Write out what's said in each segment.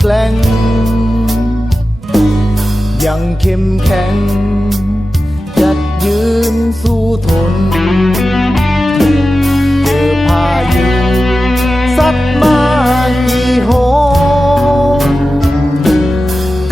แกล่ง ยังเข้มแข็ง จัดยืนสู้ทนเจอพายุสัดมากี่โห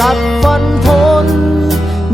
กัดฟันทน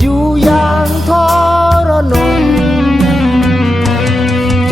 อยู่อย่างทรนง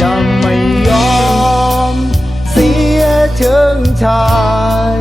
จะไม่ยอม เสียเชิงชาย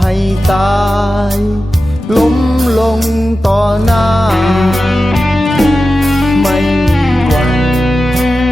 ให้ตาย ล้มลงต่อหน้า ไม่มีวัน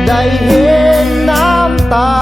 ได้เห็นน้ำตา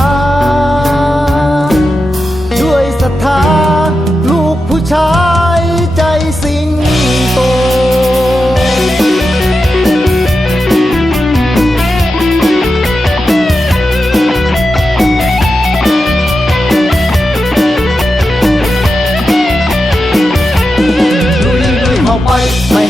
ด้วยศรัทธาลูกผู้ชายใจสิงโต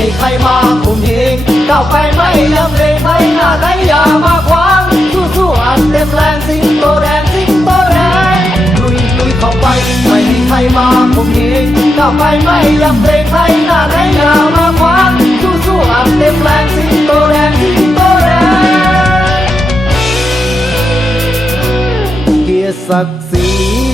ให้ใครมาคุมเหงก้าวไปไม่ยำเลงใครหน้าไหนอย่ามาขวางสู้สู้อัดเต็มแรงสิงโตแดงสิงโตแดงลุยลุยเข้าไปไม่ให้ใครมาคุมเหงก้าวไปไม่ยำเลงใครหน้าไหน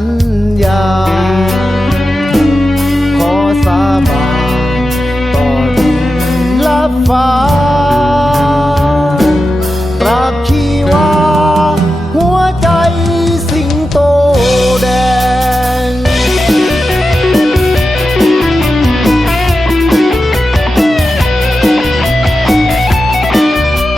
สัญ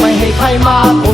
ไม่ให้ใครมาป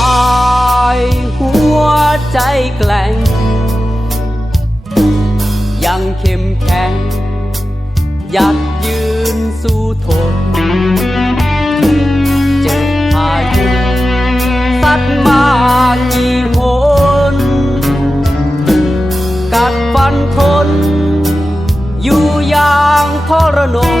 อย่างทรนง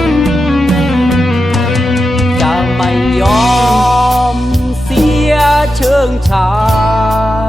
จะไม่ยอมเสียเชิงชา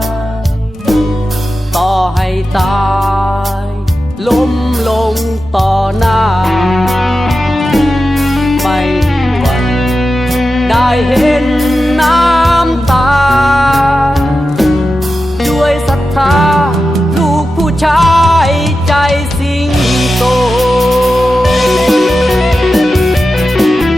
ยต่อให้ตายล้มลงต่อหน้า ไม่มีวันได้เห็นน้ำตา ด้วยศรัทธาลูกผู้ชาย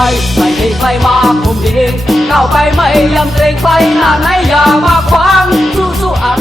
ไปไม่ให้ใครมาผมเองก้าวไปไม่ยำเกรงใครหน้าไหนอย่ามาขวางสู้สู้อัน